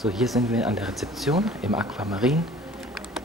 So, hier sind wir an der Rezeption im Aquamarin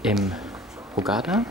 im Hogada.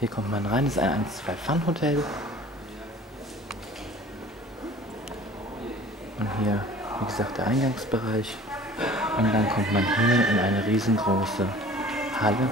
Hier kommt man rein, das ist ein 1-2-Fun-Hotel. Und hier, wie gesagt, der Eingangsbereich. Und dann kommt man hier in eine riesengroße Halle.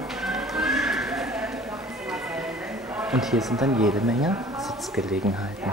Und hier sind dann jede Menge Sitzgelegenheiten.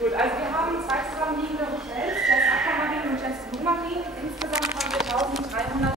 Gut, also Insgesamt haben wir 1000